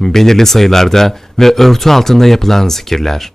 belirli sayılarda ve örtü altında yapılan zikirler.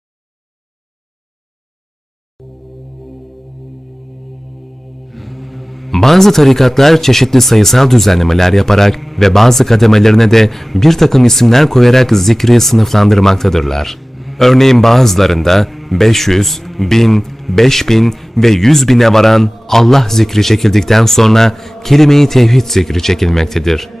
Bazı tarikatlar çeşitli sayısal düzenlemeler yaparak ve bazı kademelerine de bir takım isimler koyarak zikri sınıflandırmaktadırlar. Örneğin bazılarında 500, 1000, 5000 ve 100 bine varan Allah zikri çekildikten sonra kelime-i tevhid zikri çekilmektedir.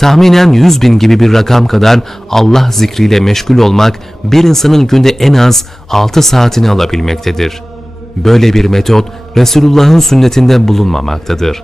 Tahminen 100 bin gibi bir rakam kadar Allah zikriyle meşgul olmak bir insanın günde en az 6 saatini alabilmektedir. Böyle bir metot Resulullah'ın sünnetinde bulunmamaktadır.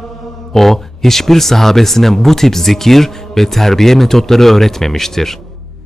O hiçbir sahabesine bu tip zikir ve terbiye metotları öğretmemiştir.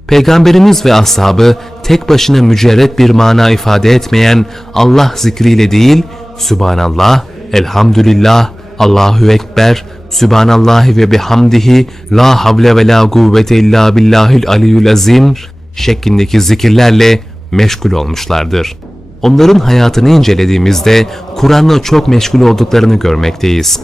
Peygamberimiz ve ashabı tek başına mücerret bir mana ifade etmeyen Allah zikriyle değil, Sübhanallah, Elhamdülillah, Allahu Ekber, Sübhanallahi ve bihamdihi, La havle ve la kuvvete illa billahil aliyyül azim şeklindeki zikirlerle meşgul olmuşlardır. Onların hayatını incelediğimizde Kur'an'la çok meşgul olduklarını görmekteyiz.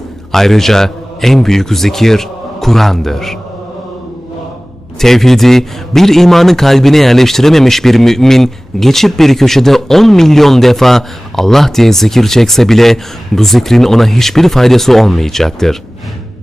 Ayrıca en büyük zikir Kur'an'dır. Tevhidi bir imanı kalbine yerleştirememiş bir mümin geçip bir köşede 10 milyon defa Allah diye zikir çekse bile bu zikrin ona hiçbir faydası olmayacaktır.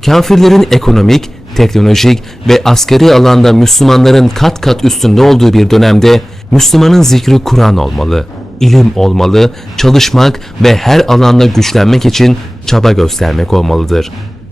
Kafirlerin ekonomik, teknolojik ve askeri alanda Müslümanların kat kat üstünde olduğu bir dönemde Müslümanın zikri Kur'an olmalı, ilim olmalı, çalışmak ve her alanda güçlenmek için çaba göstermek olmalıdır.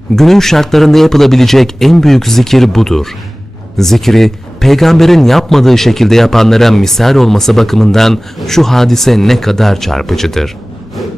Günün şartlarında yapılabilecek en büyük zikir budur. Zikri peygamberin yapmadığı şekilde yapanlara misal olması bakımından şu hadise ne kadar çarpıcıdır.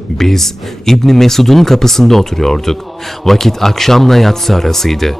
Biz İbni Mesud'un kapısında oturuyorduk. Vakit akşamla yatsı arasıydı.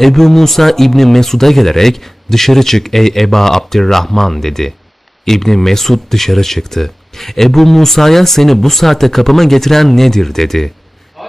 Ebu Musa İbni Mesud'a gelerek dışarı çık ey Eba Abdurrahman dedi. İbni Mesud dışarı çıktı. Ebu Musa'ya seni bu saate kapıma getiren nedir dedi.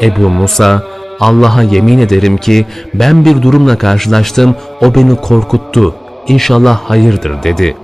Ebu Musa Allah'a yemin ederim ki ben bir durumla karşılaştım o beni korkuttu. İnşallah hayırdır dedi.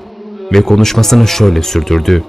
Ve konuşmasını şöyle sürdürdü.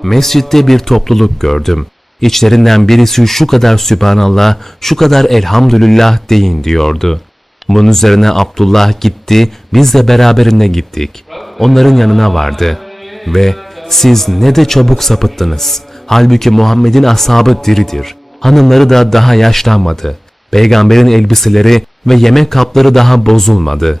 Mescitte bir topluluk gördüm. İçlerinden birisi şu kadar Sübhanallah, şu kadar Elhamdülillah deyin diyordu. Bunun üzerine Abdullah gitti, biz de beraberinde gittik. Onların yanına vardı. Ve siz ne de çabuk sapıttınız. Halbuki Muhammed'in ashabı diridir. Hanımları da daha yaşlanmadı. Peygamberin elbiseleri ve yemek kapları daha bozulmadı.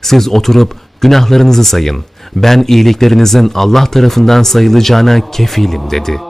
Siz oturup günahlarınızı sayın. Ben iyiliklerinizin Allah tarafından sayılacağına kefilim dedi.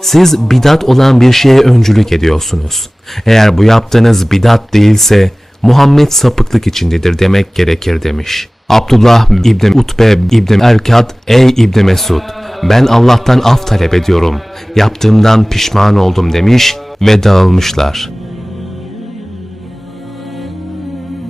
Siz bidat olan bir şeye öncülük ediyorsunuz. Eğer bu yaptığınız bidat değilse Muhammed sapıklık içindedir demek gerekir demiş. Abdullah İbni Utbe İbni Erkat Ey İbni Mesud ben Allah'tan af talep ediyorum. Yaptığımdan pişman oldum demiş ve dağılmışlar.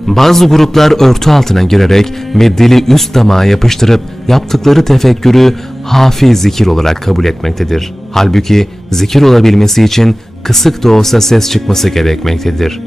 Bazı gruplar örtü altına girerek ve dili üst damağa yapıştırıp yaptıkları tefekkürü hafi zikir olarak kabul etmektedir. Halbuki zikir olabilmesi için kısık da olsa ses çıkması gerekmektedir.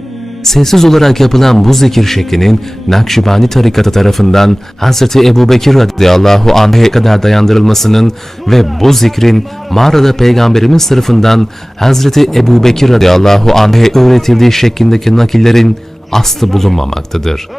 Sessiz olarak yapılan bu zikir şeklinin Nakşibani tarikatı tarafından Hz. Ebu Bekir radıyallahu anh'a kadar dayandırılmasının ve bu zikrin mağarada Peygamberimiz tarafından Hz. Ebu Bekir radıyallahu anh'a öğretildiği şeklindeki nakillerin aslı bulunmamaktadır.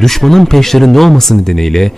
Düşmanın peşlerinde olması nedeniyle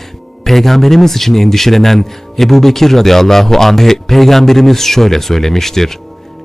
Peygamberimiz için endişelenen Ebu Bekir radıyallahu anh'e Peygamberimiz şöyle söylemiştir.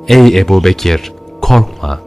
Ey Ebu Bekir korkma.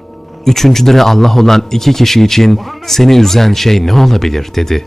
Üçüncüleri Allah olan iki kişi için seni üzen şey ne olabilir dedi.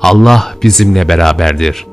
Allah bizimle beraberdir.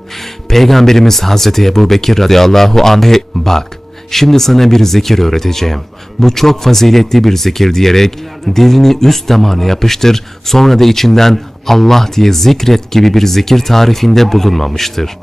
Peygamberimiz Hazreti Ebu Bekir radıyallahu anh'e bak Şimdi sana bir zikir öğreteceğim. Bu çok faziletli bir zikir diyerek dilini üst damağına yapıştır, sonra da içinden Allah diye zikret gibi bir zikir tarifinde bulunmamıştır.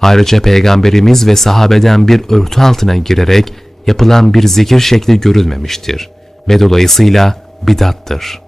Ayrıca Peygamberimiz ve sahabeden bir örtü altına girerek yapılan bir zikir şekli görülmemiştir ve dolayısıyla bidattır.